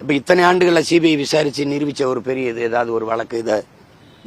இப்போ இத்தனை ஆண்டுகளில் சிபிஐ விசாரித்து நிரூபித்த ஒரு பெரிய இது ஏதாவது ஒரு வழக்கு இதை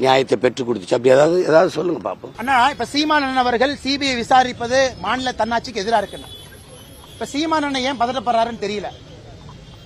நியாயத்தை பெற்றுக் கொடுத்துச்சு. அப்படி ஏதாவது ஏதாவது சொல்லுங்க பார்ப்போம் அண்ணா இப்ப சீமானன் அவர்கள் சிபிஐ விசாரிப்பது மாநில தன்னாட்சிக்கு எதிராக இருக்குண்ணா. இப்ப சீமானன் ஏன் பதட்டப்படுறாருன்னு தெரியல.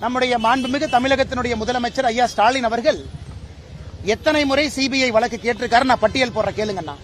நம்முடைய மாண்புமிகு தமிழகத்தினுடைய முதலமைச்சர் ஐயா ஸ்டாலின் அவர்கள் எத்தனை முறை சிபிஐ வழக்கு கேட்டிருக்காரு? நான் பட்டியல் போடுற கேளுங்கண்ணா.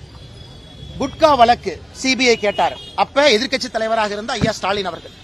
குட்கா வழக்கு சிபிஐ கேட்டார். அப்ப எதிர்க்கட்சி தலைவராக இருந்த ஐயா ஸ்டாலின் அவர்கள்.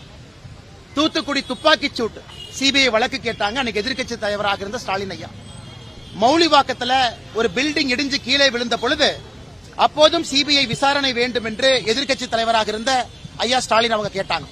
தூத்துக்குடி துப்பாக்கிச் சூட்டு. சிபிஐ வழக்கு கேட்டாங்க. அன்னைக்கு எதிர்க்கட்சி தலைவராக இருந்த ஸ்டாலின் ஐயா. மௌலிவாக்கத்துல ஒரு பில்டிங் இடிஞ்சு கீழே விழுந்த பொழுது அப்போதும் சிபிஐ விசாரணை வேண்டும் என்று எதிர்க்கட்சி தலைவராக இருந்த ஐயா ஸ்டாலின் அவங்க கேட்டாங்க.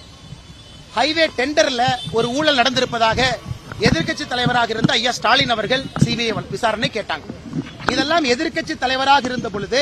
ஹைவே டெண்டர்ல ஒரு ஊழல் நடந்திருப்பதாக எதிர்க்கட்சி தலைவராக இருந்த ஐயா ஸ்டாலின் அவர்கள் சிபிஐ விசாரணை கேட்டாங்க. இதெல்லாம் எதிர்கட்சி தலைவராக இருந்த பொழுது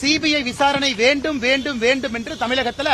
சிபிஐ விசாரணை வேண்டும் வேண்டும் வேண்டும் என்று தமிழகத்துல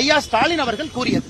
ஐயா ஸ்டாலின் அவர்கள் கூறியது.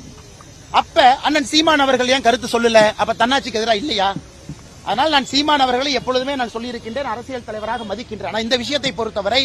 அப்ப அண்ணன் சீமான் அவர்கள் ஏன் கருத்து சொல்லல? அப்ப தன்னாட்சிக்கு எதிராக இல்லையா? அதனால் நான் சீமான் அவர்களை எப்பொழுதுமே நான் சொல்லியிருக்கின்றேன் அரசியல் தலைவராக மதிக்கின்றேன். ஆனால் இந்த விஷயத்தை பொறுத்தவரை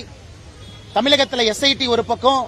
தமிழகத்தில் எஸ்ஐடி ஒரு பக்கம்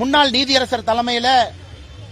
முன்னாள் நீதியரசர் தலைமையில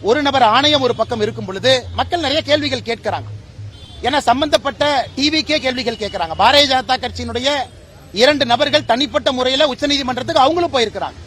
ஒரு நபர் ஆணையம் ஒரு பக்கம் இருக்கும் பொழுது மக்கள் நிறைய கேள்விகள் கேட்கிறாங்க. ஏன்னா சம்பந்தப்பட்ட டிவிக்கே கேள்விகள் கேட்கிறாங்க. பாரதிய ஜனதா கட்சியினுடைய இரண்டு நபர்கள் தனிப்பட்ட முறையில் உச்சநீதிமன்றத்துக்கு அவங்களும் போயிருக்கிறாங்க.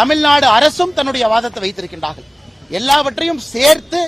தமிழ்நாடு அரசும் தன்னுடைய வாதத்தை வைத்திருக்கின்றார்கள். எல்லாவற்றையும் சேர்த்து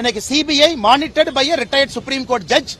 எனக்கு CBI monitored by retired Supreme Court judge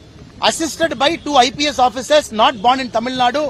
assisted by two IPS officers not born in Tamil Nadu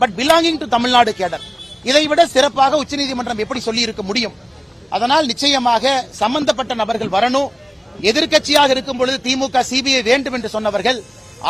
but belonging to Tamil Nadu cadre இதை விட சிறப்பாக உச்சநீதிமன்றம் எப்படி சொல்லி இருக்க முடியும்? அதனால் நிச்சயமாக சம்பந்தப்பட்ட நபர்கள் வரணும். எதிர்க்கட்சியாக இருக்கும் பொழுது திமுக சிபிஐ வேண்டும் என்று சொன்னவர்கள்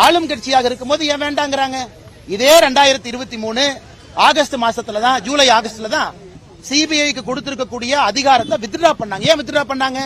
ஆளும் கட்சியாக இருக்கும்போது ஏன் வேண்டாங்கிறாங்க? இதே ரெண்டாயிரத்தி இருபத்தி மூணு ஆகஸ்ட் மாசத்துல தான் ஜூலை ஆகஸ்ட்ல தான் சிபிஐக்கு கொடுத்திருக்கக்கூடிய அதிகாரத்தை வித்ட்ரா பண்ணாங்க. ஏன் வித்ட்ரா பண்ணாங்க?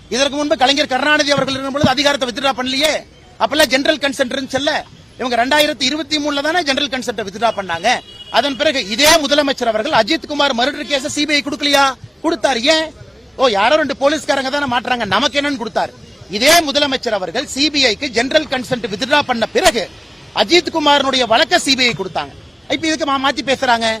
இதற்கு முன்பு கலைஞர் கருணாநிதி அவர்கள் இருக்கும்போது அதிகாரத்தை வித்ட்ரா பண்ணலையே. அப்பெல்லாம் ஜெனரல் கன்சென்ட் இருந்துச்சுல்ல இவங்க ரெண்டாயிரத்தி இருபத்தி மூணுல தானே ஜெனரல் கன்சென்ட் வித்ட்ரா பண்ணாங்க. அதன் பிறகு இதே முதலமைச்சர் அவர்கள் Ajith Kumar murder case CBI கொடுக்கலையா? கொடுத்தாரு. ஏன்? ஓ யாரோ ரெண்டு போலீஸ்காரங்க தானே மாட்டுறாங்க. நமக்கு என்னன்னு கொடுத்தாரு. இதே முதலமைச்சர் அவர்கள் சிபிஐக்கு ஜெனரல் கன்சென்ட் வித்ட்ரா பண்ண பிறகு அஜித் குமாரனுடைய வழக்க சிபிஐ கொடுத்தாங்க. இப்ப இதுக்கு மா- மாத்தி பேசுறாங்க.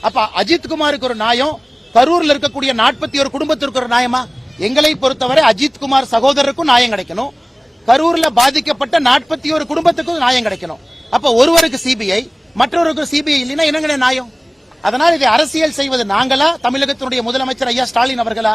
அப்ப அஜித் குமாருக்கு ஒரு நியாயம். கரூர்ல இருக்கக்கூடிய நாற்பத்தி ஒரு குடும்பத்திற்கு ஒரு நியாயமா? எங்களை பொறுத்தவரை அஜித் குமார் சகோதரருக்கும் நியாயம் கிடைக்கணும். கரூர்ல பாதிக்கப்பட்ட நாற்பத்தி ஒரு குடும்பத்துக்கும் நியாயம் கிடைக்கணும். அப்ப ஒருவருக்கு சிபிஐ மற்றொருக்கு சிபிஐ இல்லைன்னா என்னங்க நியாயம்? அதனால் இதை அரசியல் செய்வது நாங்களா? தமிழகத்தினுடைய முதலமைச்சர் ஐயா ஸ்டாலின் அவர்களா?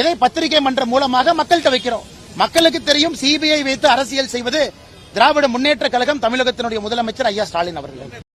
இதை பத்திரிகை மன்றம் மூலமாக மக்கள்கிட்ட வைக்கிறோம். மக்களுக்கு தெரியும் சிபிஐ வைத்து அரசியல் செய்வது திராவிட முன்னேற்ற கழகம் தமிழகத்தினுடைய முதலமைச்சர் ஐயா ஸ்டாலின் அவர்கள்.